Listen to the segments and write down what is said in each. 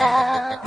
I,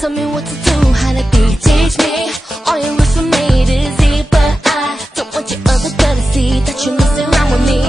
Tell me what to do, how to be. teach me All you want from me is easy But I don't want your other girl to see That you're messing around with me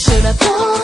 Should I pull?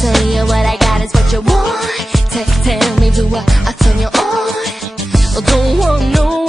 Tell you what I got is what you want T Tell me do what I turn you on Don't want no